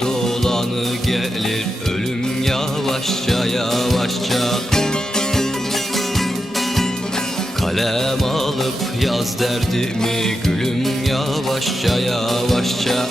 dolanı gelir Ölüm yavaşça yavaşça. Kalem alıp yaz derdimi Gülüm yavaşça yavaşça.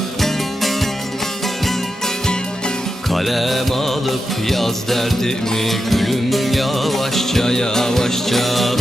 Kalem alıp yaz derdimi Gülüm yavaşça yavaşça.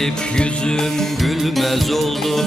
Garip yüzüm gülmez oldu.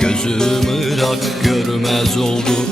Gözüm ırak görmez oldu.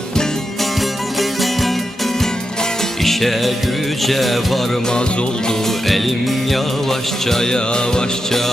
İşe güce varmaz oldu. Elim yavaşça yavaşça.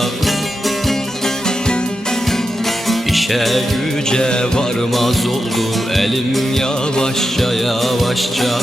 İşe güce varmaz oldu. Elim yavaşça yavaşça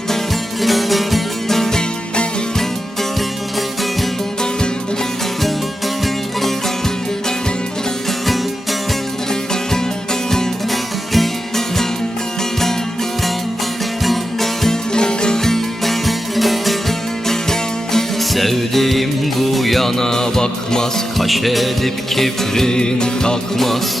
Sevdiğim bu yana bakmaz Kaş edip kibrin kalkmaz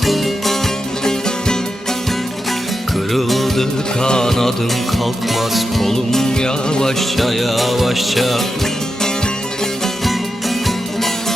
Kırıldı kanadım kalkmaz Kolum yavaşça yavaşça.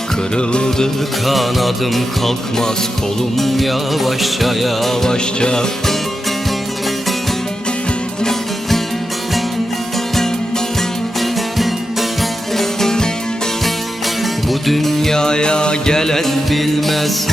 Kırıldı kanadım kalkmaz Kolum yavaşça yavaşça Bu dünyaya gelen bilmez.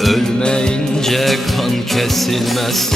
Ölmeyince kan kesilmez.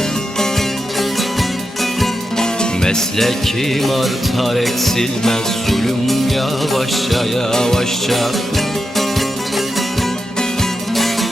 Meslekim artar eksilmez. Zulüm yavaşça yavaşça.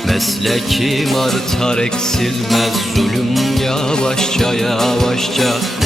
Meslekim artar eksilmez. Zulüm yavaşça yavaşça